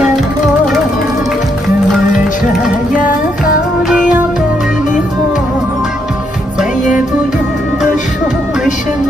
难过，可这样好的要被迷惑，再也不愿多说为什么，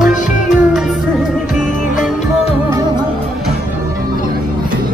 我是如此的冷漠。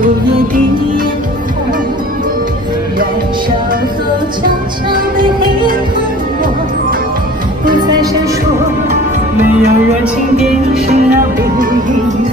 午夜的烟火，燃烧后悄悄地黑吞没，不再闪烁，没有热情变成了冰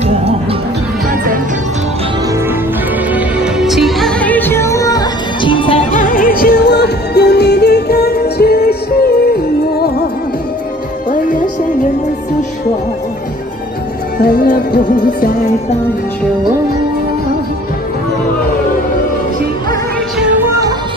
河。快乐不再伴着我，请爱着我，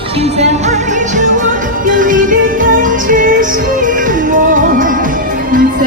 请再爱着我，有你的感觉吸引我，不再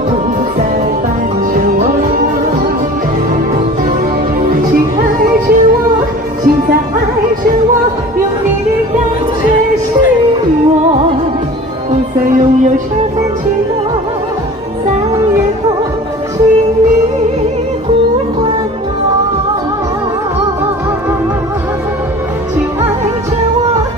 Oh.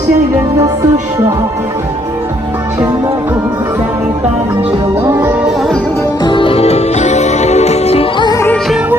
向拥的诉说，沉默不再伴着我。谁爱着我，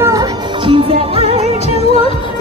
竟在爱着我，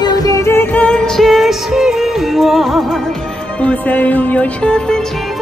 有你的感觉心窝，不再拥有这份寂寞。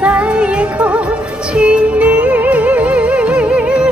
在夜空，请你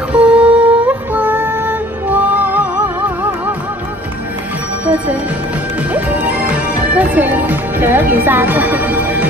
呼唤我。我在。有有件衫，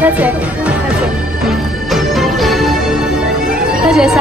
多谢，多谢，多谢晒，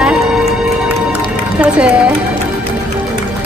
多谢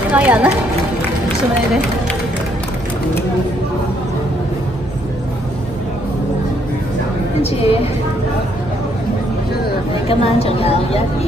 多人啦，送你哋。跟住，你今晚仲有一二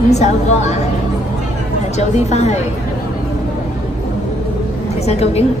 五首歌啊，早啲翻去。其实究竟？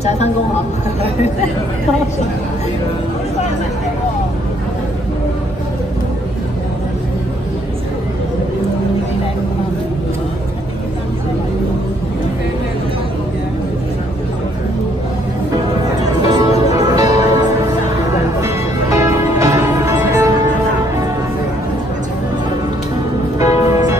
再翻工啊！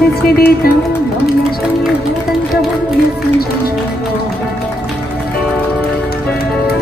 痴痴的等我也终于可等到一生中着我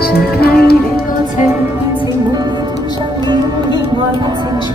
谁介意你我这段情每每碰了意外不清楚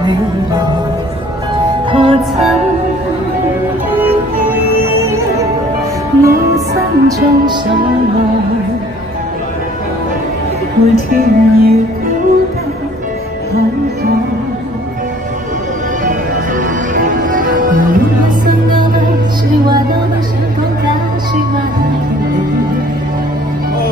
未来何曾愿意我心中所爱每天要孤单看海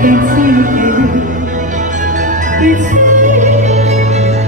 如痴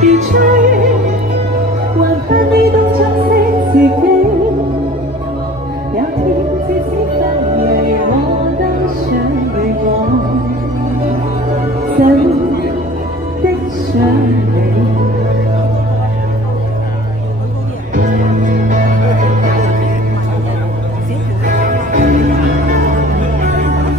如醉还盼你懂珍惜自己有天即使分离我都想你我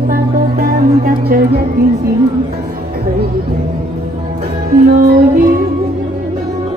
不多间隔着一点点距离无言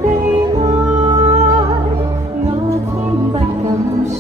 地爱我偏不敢说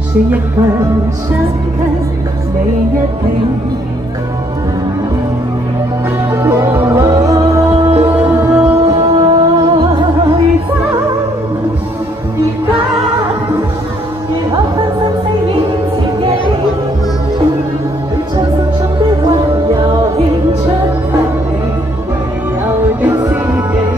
说一句想跟你一起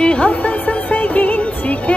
如何分身饰演自己？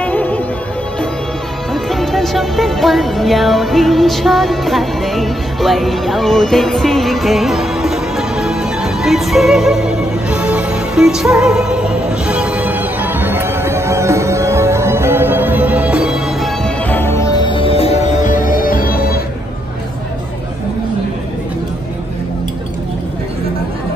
用青春中的温柔献出给你，唯有的知己。如痴如醉。